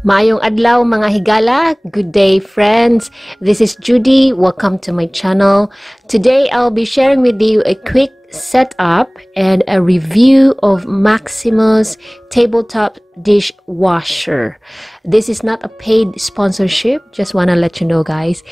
Mayong adlaw mga higala. Good day friends. This is Judy. Welcome to my channel. Today I'll be sharing with you a quick setup and a review of Maximus tabletop dishwasher. This is not a paid sponsorship. Just want to let you know guys.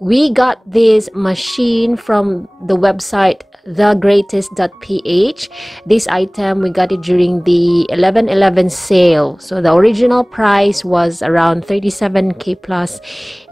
We got this machine from the website thegreatest.ph. This item we got it during the 11/11 sale. So the original price was around 37k plus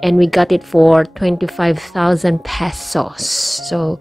and we got it for 25,000 pesos. So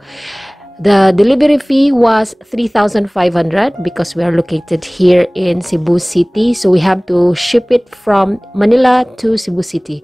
the delivery fee was 3,500 because we are located here in Cebu City. So we have to ship it from Manila to Cebu City.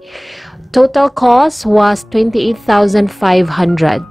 Total cost was 28,500.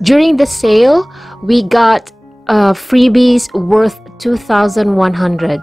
During the sale, we got uh, freebies worth 2,100.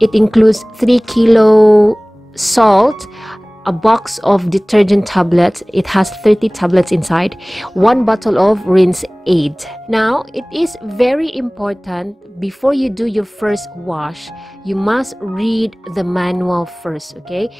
It includes 3 kilo salt, a box of detergent tablets. It has 30 tablets inside, one bottle of rinse aid. Now, it is very important before you do your first wash, you must read the manual first, okay?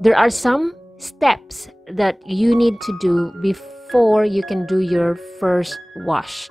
There are some steps that you need to do before you can do your first wash.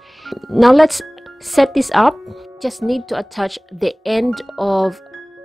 Now let's set this up. Just need to attach the end of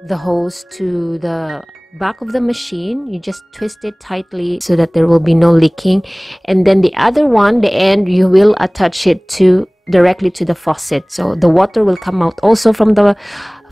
the hose to the back of the machine. You just twist it tightly so that there will be no leaking. And then the other one the end you will attach it to directly to the faucet. So the water will come out also from the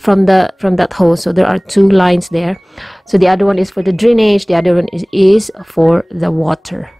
from the from that hole. So there are two lines there. So the other one is for the drainage the other one is, is for the water.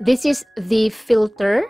This is the filter.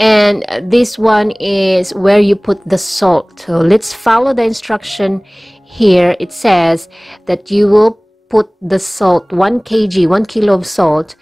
And this one is where you put the salt. So let's follow the instruction here. It says that you will put the salt 1 kg 1 kilo of salt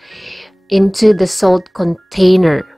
into the salt container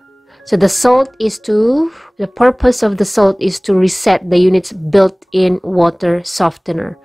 so the salt is to the purpose of the salt is to reset the unit's built-in water softener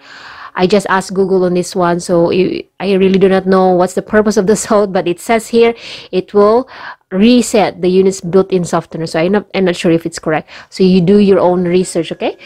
I just asked Google on this one, so I really do not know what's the purpose of the salt, but it says here it will reset the unit's built-in softener. So I'm not, I'm not sure if it's correct. So you do your own research, okay?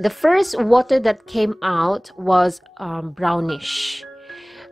The first water that came out was um, brownish.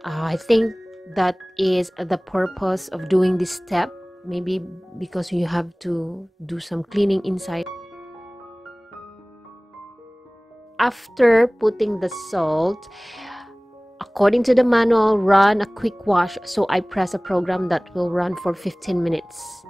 Uh, I think that is the purpose of doing this step. Maybe because you have to do some cleaning inside. After putting the salt, according to the manual, run a quick wash. So I press a program that will run for 15 minutes.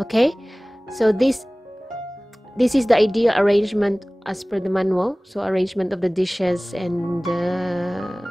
Okay? So this this is the ideal arrangement as per the manual. So arrangement of the dishes and uh,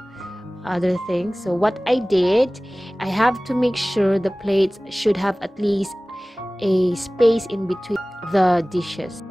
other things. So what i did i have to make sure the plates should have at least a space in between the dishes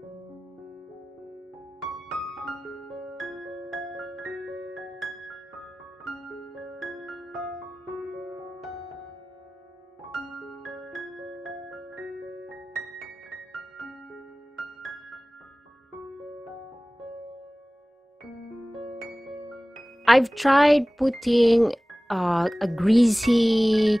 I've tried putting uh, a greasy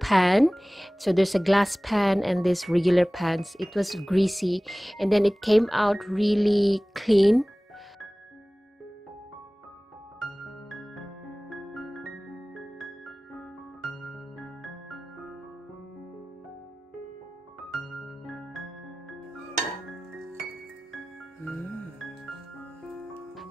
pan. So there's a glass pan and this regular pans. It was greasy. And then it came out really clean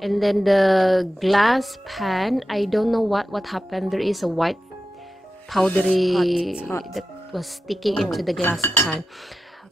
and then the glass pan i don't know what what happened. There is a white powdery it's hot, it's hot. that was sticking oh. into the glass pan.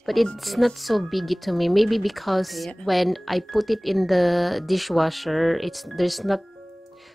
But it's not so biggy to me. Maybe because yeah. when i put it in the dishwasher it's there's not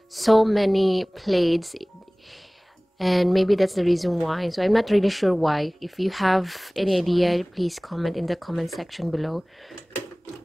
so many plates. And maybe that's the reason why. So i'm not really sure why. If you have any idea please comment in the comment section below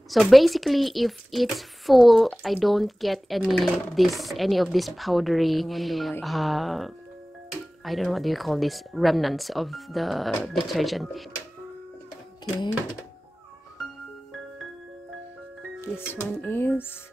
so basically if it's full i don't get any this any of this powdery uh i don't know what do you call this remnants of the detergent. Okay. This one is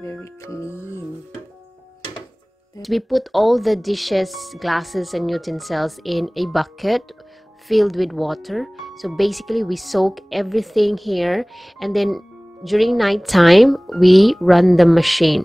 very clean. We put all the dishes glasses and utensils in a bucket filled with water. So basically we soak everything here and then during night time we run the machine.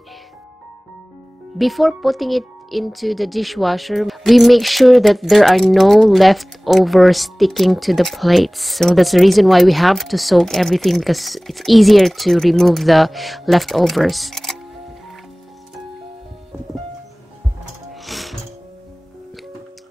Before putting it into the dishwasher we make sure that there are no leftovers sticking to the plates. So that's the reason why we have to soak everything because it's easier to remove the leftovers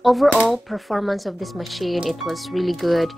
overall performance of this machine it was really good.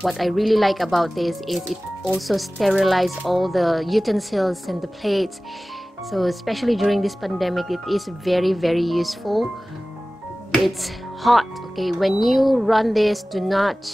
What i really like about this is it also sterilized all the utensils and the plates. So especially during this pandemic it is very very useful. It's hot okay? When you run this do not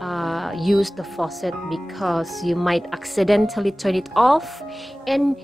uh, use the faucet because you might accidentally turn it off. And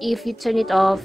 if you turn it off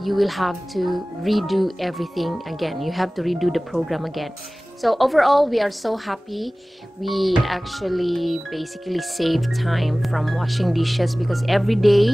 you will have to redo everything again. You have to redo the program again. So overall we are so happy. We actually basically save time from washing dishes because every day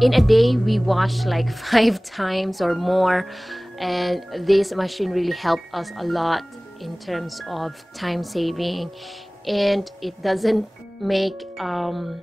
in a day we wash like five times or more. And this machine really helped us a lot in terms of time saving. And it doesn't make um,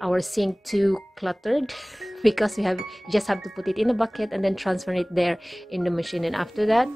our sink too cluttered because we have just have to put it in a bucket and then transfer it there in the machine. And after that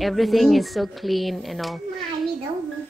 everything is so clean and all.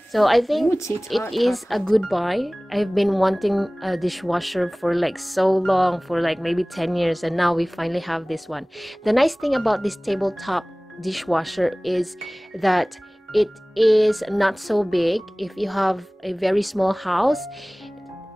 So i think it is a good buy i've been wanting a dishwasher for like so long for like maybe 10 years and now we finally have this one. The nice thing about this tabletop dishwasher is that it is not so big if you have a very small house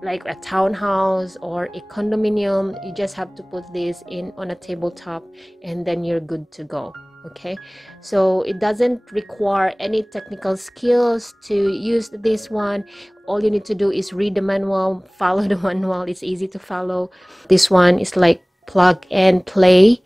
like a townhouse or a condominium you just have to put this in on a tabletop and then you're good to go okay? So it doesn't require any technical skills to use this one. All you need to do is read the manual follow the manual. It's easy to follow. This one is like plug and play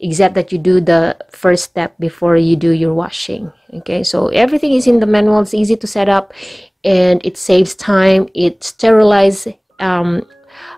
except that you do the first step before you do your washing okay? So everything is in the manual it's easy to set up and it saves time it sterilizes um,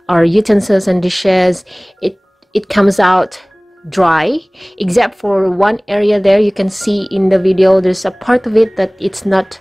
our utensils and dishes it it comes out dry except for one area there you can see in the video there's a part of it that it's not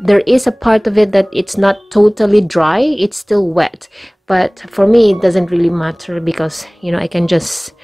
there is a part of it that it's not totally dry it's still wet but for me it doesn't really matter because you know I can just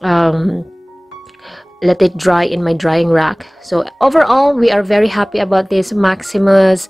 um, let it dry in my drying rack. So overall we are very happy about this Maximus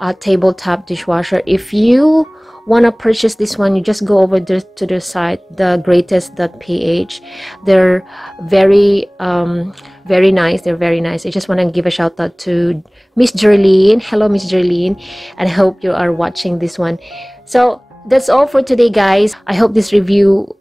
uh, tabletop dishwasher. If you want to purchase this one you just go over to the site thegreatest.ph they're very um, very nice. They're very nice. I just want to give a shout out to miss Jerlene hello miss Jerlene and hope you are watching this one. So that's all for today guys. I hope this review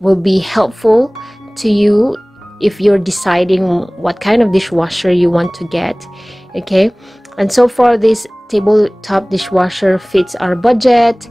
will be helpful to you if you're deciding what kind of dishwasher you want to get okay? And so far this tabletop dishwasher fits our budget.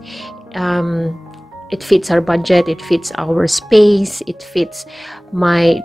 Um, it fits our budget. It fits our space. It fits my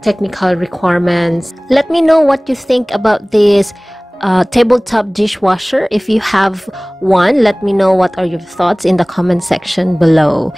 technical requirements. Let me know what you think about this uh, tabletop dishwasher if you have one let me know what are your thoughts in the comment section below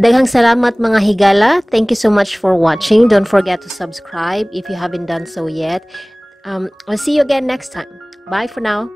Daghang salamat mga higala. Thank you so much for watching. Don't forget to subscribe if you haven't done so yet. Um, I'll see you again next time. Bye for now.